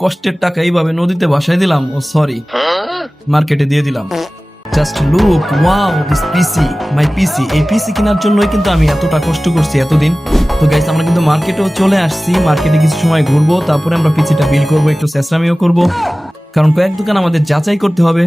কষ্টের টাকা এইভাবে নদীতে ভাসাই দিলাম। ও সরি মার্কেটে দিয়ে দিলাম। Just look wow this PC my PC এই পিসি কেনার জন্যই কিন্তু আমি এতটা কষ্ট করছি এতদিন। তো গাইস আমরা কিন্তু মার্কেটেও চলে আসছি। মার্কেটে কিছু সময় ঘুরবো, তারপরে আমরা পিসিটা বিল করব, একটু স্যাসরামিও করব। কারণ কয়েক দোকান আমাদের যাচাই করতে হবে।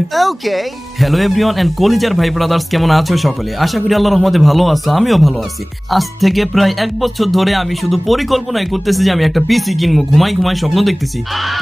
হ্যালো এভরিওয়ান এন্ড কলিজার ভাই ব্রাদার্স কেমন আছো সকলে? আশা করি আল্লাহর রহমতে ভালো আছো আমিও ভালো আছি। আজ থেকে প্রায় এক বছর ধরে আমি শুধু পরিকল্পনাই করতেছি যে আমি একটা পিসি কিনবো ঘুমাই ঘুমাই স্বপ্ন দেখতেছি।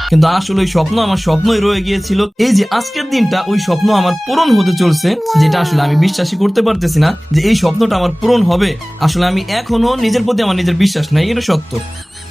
কিন্তু আসলে ওই স্বপ্ন আমার স্বপ্নই রয়ে গিয়েছিল। এই যে আজকের দিনটা ওই স্বপ্ন আমার পূরণ হতে চলছে যেটা আসলে আমি বিশ্বাসই করতে পারতেছি না যে এই স্বপ্নটা আমার পূরণ হবে। আসলে আমি এখনও নিজের প্রতি আমার নিজের বিশ্বাস নাই এটা সত্য।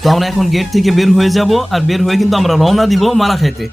তো আমরা এখন গেট থেকে বের হয়ে যাব আর বের হয়ে কিন্তু আমরা রওনা দিব মারা খাইতে।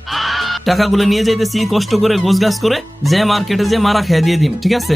টাকাগুলো নিয়ে যাইতেছি কষ্ট করে গোছগাছ করে যে মার্কেটে যে মারা খেয়ে দিয়ে দিম ঠিক আছে?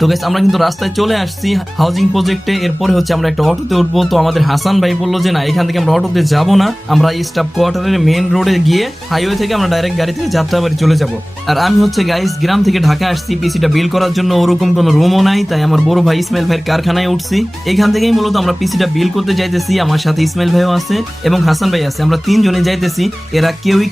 তো গাইস আমরা কিন্তু রাস্তায় চলে আসছি হাউজিং প্রজেক্টে এরপরে হচ্ছে আমরা একটা অটোতে উঠবো। তো আমাদের হাসান ভাই বলল যে না এখান থেকে আমরা অটোতে যাব না। আমরা স্টাফ কোয়ার্টারের মেন রোডে গিয়ে হাইওয়ে থেকে আমরা ডাইরেক্ট গাড়ি থেকে যাত্রাবাড়ি চলে যাব। আর আমি হচ্ছে গাইস গ্রাম থেকে ঢাকা আসছি। পিসিটা বিল করার জন্য ওরকম কোনো রুমও নাই তাই আমার বড় ভাই ইসমাইল ভাইয়ের কারখানায় উঠছি। এখান থেকেই মূলত আমরা পিসিটা বিল করতে যাইতেছি। আমার সাথে ইসমাইল ভাইও আছে এবং হাসান ভাই আছে। আমরা তিনজনে যাইতেছি। এরা কেউই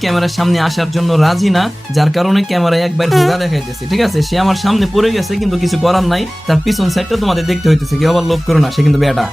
ক্যামেরার সামনে আসার জন্য রাজি না, যার কারণে ক্যামেরায় একবার ঢোকা দেখাইতেছে। ঠিক আছে? সে আমার সামনে পড়ে গেছে, কিন্তু কিছু করার নাই। তার পিছন সাইডটা তোমাদের দেখতে হইতেছে, কেউ আবার লোভ করো না, সে কিন্তু বেটা।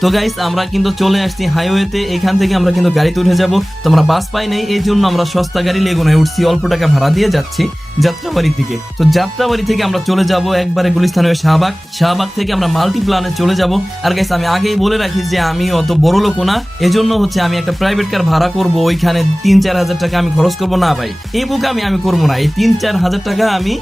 তো গাইস আমরা কিন্তু চলে আসছি হাইওয়েতে এখান থেকে আমরা কিন্তু গাড়ি তুলে যাব। তোমরা বাস পাই নাই, এই জন্য আমরা সস্তা গাড়ি লেগুনায় উঠছি, অল্প টাকা ভাড়া দিয়ে যাচ্ছি। যাত্রাবাড়ির দিকে। তো যাত্রাবাড়ি থেকে আমরা চলে যাব একবারে গুলিস্তান হয়ে শাহবাগ। শাহবাগ থেকে আমরা মাল্টি প্লানে চলে যাব। আর গাইস আমি আগেই বলে রাখি যে আমি অত বড় লোক না। এজন্য হচ্ছে আমি একটা প্রাইভেট কার ভাড়া করব। ওইখানে তিন চার হাজার টাকা আমি খরচ করব। না ভাই, এই বুকে আমি আমি করব না। এই তিন চার হাজার টাকা আমি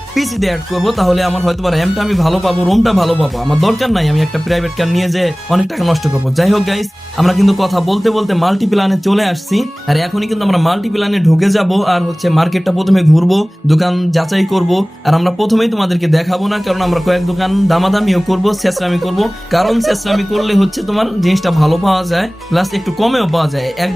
পিসি দিয়ে অ্যাড করব। তাহলে আমার হয়তো বা র্যামটা আমি ভালো পাবো রুমটা ভালো পাবো। আমার দরকার নাই আমি একটা প্রাইভেট কার নিয়ে যে অনেক টাকা নষ্ট করব। যাই হোক গাইস আমরা কিন্তু কথা বলতে বলতে মাল্টি প্ল্যানে চলে আসছি। আর এখনই কিন্তু আমরা মাল্টি প্ল্যানে ঢুকে যাব। আর হচ্ছে মার্কেটটা প্রথমে ঘুরবো। দোকান যাচাই করব আর আমরা প্রথমেই তোমাদেরকে দেখাবো না, কারণ আমরা কয়েক দোকান দামাদামিও করব, শেষরামি করব। কারণ শেষরামি করলে হচ্ছে তোমার জিনিসটা ভালো পাওয়া যায় প্লাস একটু কমেও পাওয়া যায়। এক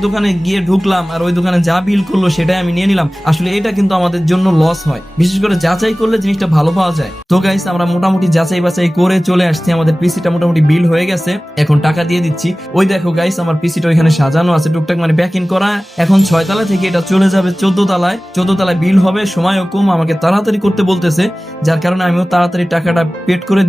দোকানে গিয়ে ঢুকলাম আর ওই দোকানে যা বিল করল সেটাই আমি নিয়ে নিলাম। আসলে এটা কিন্তু আমাদের জন্য লস হয়। বিশেষ করে যাচাই করলে জিনিসটা ভালো পাওয়া যায়। তো গাইস আমরা মোটামুটি যাচাই বাছাই করে চলে আসছি। আমাদের পিসিটা মোটামুটি বিল হয়ে গেছে। এখন টাকা দিয়ে দিচ্ছি। ওই দেখো গাইস আমার পিসিটা ওইখানে সাজানো আছে। টুকটাক মানে ইন করা। এখন ছয় তলা থেকে এটা চলে যাবে চোদ্দ তলায়। চোদ্দ তলায় বিল হবে, সময়ও কম আমাকে তাড়াতাড়ি করতে বলতেছে, যার কারণে আমিও তাড়াতাড়ি টাকাটা পেড করে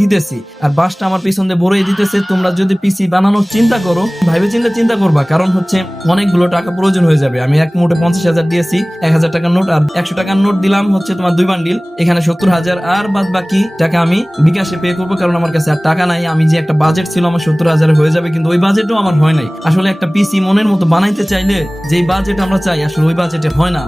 দিতেছি। আর বাসটা আমার পিছন দিয়ে বড়ই দিতেছে, তোমরা যদি পিসি বানানোর চিন্তা করো ভাইবে চিন্তা চিন্তা করবা, কারণ হচ্ছে অনেকগুলো টাকা প্রয়োজন হয়ে যাবে। আমি এক মোটে পঞ্চাশ হাজার দিয়েছি, এক হাজার টাকার নোট, আর একশো টাকার নোট দিলাম হচ্ছে তোমার দুই বান্ডিল, এখানে সত্তর হাজার, আর বাদ বাকি টাকা আমি বিকাশে পে করব, কারণ আমার কাছে আর টাকা নাই। আমি যে একটা বাজেট ছিল আমার সত্তর হাজার হয়ে যাবে, কিন্তু ওই বাজেটও আমার হয় নাই। আসলে একটা পিসি মনের মতো বানাইতে চাইলে যেই বাজেট আমরা চাই, আসলে ওই বাজেটে হয় না।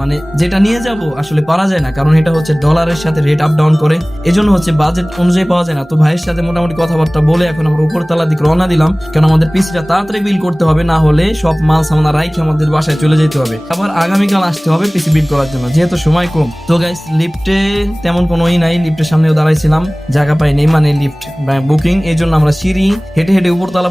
মানে যেটা নিয়ে যাব, আসলে পারা যায় না, কারণ এটা হচ্ছে ডলারের সাথে রেট আপ ডাউন করে। এজন্য হচ্ছে বাজেট অনুযায়ী পাওয়া যায় না। তো ভাইয়ের সাথে মোটামুটি কথাবার্তা বলে এখন আমরা উপর তলার দিকে রওনা দিলাম। কারণ আমাদের পিসিটা তাড়াতাড়ি বিল করতে হবে, না হলে সব মাল সামানা রাইখে আমাদের বাসায় চলে যেতে হবে। আবার আগামীকাল আসতে হবে পিসি বিল করার জন্য, যেহেতু সময় কম। তো গাইস লিফটে তেমন কোনো ই নাই। লিফটের সামনেও দাঁড়াইছিলাম। জায়গা পাই নেই মানে লিফট বুকিং এই জন্য আমরা সিঁড়ি হেঁটে হেঁটে উপরতলা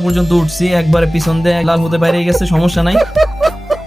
পর্যন্ত উঠছি। একবারে পিছন দিয়ে লাল হতে বাইরে গেছে, সমস্যা নাই।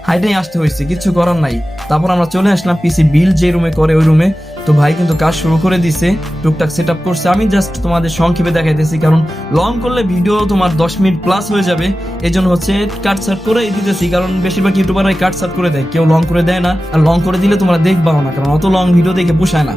হাইটেই আসতে হয়েছে, কিছু করার নাই। তারপর আমরা চলে আসলাম পিসি বিল যে রুমে করে, ওই রুমে তো ভাই কিন্তু কাজ শুরু করে দিছে, টুকটাক সেট আপ করছে। আমি জাস্ট তোমাদের সংক্ষেপে দেখাইতেছি, কারণ লং করলে ভিডিও তোমার দশ মিনিট প্লাস হয়ে যাবে। এই জন্য হচ্ছে কাট সাট করে দিতেছি, কারণ বেশিরভাগ ইউটিউবাররাই কাট সাট করে দেয়। কেউ লং করে দেয় না, আর লং করে দিলে তোমরা দেখবাও না, কারণ অত লং ভিডিও দেখে পোষায় না।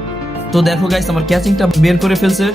তো দেখো গাইস আমার ক্যাচিংটা বের করে ফেলছে।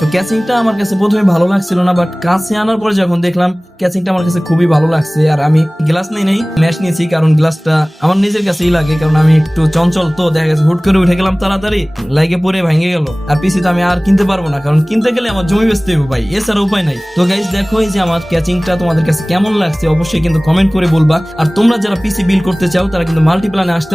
তো ক্যাচিংটা আমার কাছে প্রথমে ভালো লাগছিল না বাট কাছে আনার পরে যখন দেখলাম ক্যাচিংটা আমার কাছে খুবই ভালো লাগছে, আর আমি গ্লাস নেই নেই ম্যাশ নিয়েছি, কারণ গ্লাসটা আমার নিজের কাছেই লাগে, কারণ আমি একটু চঞ্চল, তো দেখা গেছে হুট করে উঠে গেলাম তাড়াতাড়ি, লাগে পরে ভেঙে গেল, আর পিসি তো আমি আর কিনতে পারব না, কারণ কিনতে গেলে আমার জমি বেচতে হবে ভাই, এছাড়া উপায় নাই। তো গাইজ দেখো এই যে আমার ক্যাচিংটা তোমাদের কাছে কেমন লাগছে, অবশ্যই কিন্তু কমেন্ট করে বলবা, আর তোমরা যারা পিসি বিল করতে চাও, তারা কিন্তু মাল্টিপ্লানে আসতে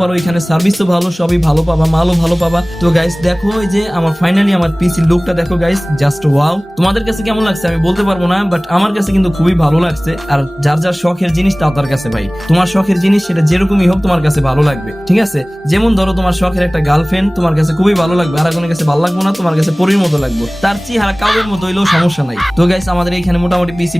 পারো, এখানে সার্ভিসও ভালো, সবই ভালো পাবা, মালও ভালো পাবা। তো গাইস দেখো এই যে আমার ফাইনালি আমার পিসি লুকটা দেখো গাইস জাস্ট ওয়াও তোমাদের কাছে কেমন লাগছে আমি বলতে পারব না বাট আমার কাছে কিন্তু খুবই ভালো লাগছে, আর যার যার শখের জিনিস তা তার কাছে ভাই। তোমার শখের জিনিস সেটা যেরকমই হোক তোমার কাছে ভালো লাগবে, ঠিক আছে? যেমন ধরো তোমার শখের একটা গার্লফ্রেন্ড তোমার কাছে খুবই ভালো লাগবে, আর একজনের কাছে ভালো লাগবে না, তোমার কাছে পরির মতো লাগবে। তার চেহারা কাউয়ের মতো হইলেও সমস্যা নাই। তো গাইস আমাদের এখানে মোটামুটি পিসি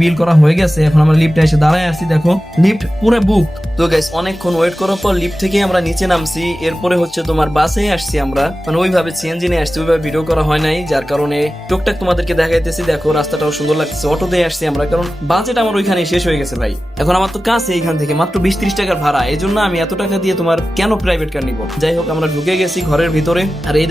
বিল করা হয়ে গেছে, এখন আমরা লিফটে এসে দাঁড়ায় আছি, দেখো। লিফট পুরো বুক তো গাইস অনেকক্ষণ ওয়েট করার পর লিফট থেকে আমরা নিচে নামছি, এরপরে হচ্ছে তোমার বাসে আসছি আমরা। মানে ওইভাবে সিএনজি নিয়ে আসছি, ওইভাবে ভিডিও করা হয় নাই, যার কারণে টুকটাক তোমাদেরকে দেখাইতেছি, দেখো রাস্তাটাও সুন্দর লাগছে অটো দিয়ে আসছি আমরা, কারণ বাজেট আমার ওইখানে শেষ হয়ে গেছে ভাই। এখন আমার তো কাছে এইখান থেকে মাত্র বিশ ত্রিশ টাকার ভাড়া এই জন্য আমি এত টাকা দিয়ে তোমার কেন প্রাইভেট কার নিব? যাই হোক, আমরা ঢুকে গেছি ঘরের ভিতরে, আর এই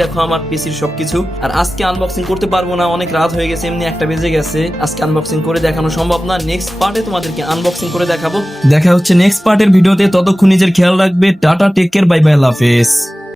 দেখো আমার পিসির সবকিছু। আর আজকে আনবক্সিং করতে পারব না, অনেক রাত হয়ে গেছে, এমনি একটা বেজে গেছে। আজকে আনবক্সিং করে দেখানো সম্ভব না নেক্সট পার্টে তোমাদেরকে আনবক্সিং করে দেখাবো। দেখা হচ্ছে নেক্সট পার্টের ভিডিওতে, ততক্ষণ নিজের খেয়াল রাখবে, tata take care bye bye লাফেস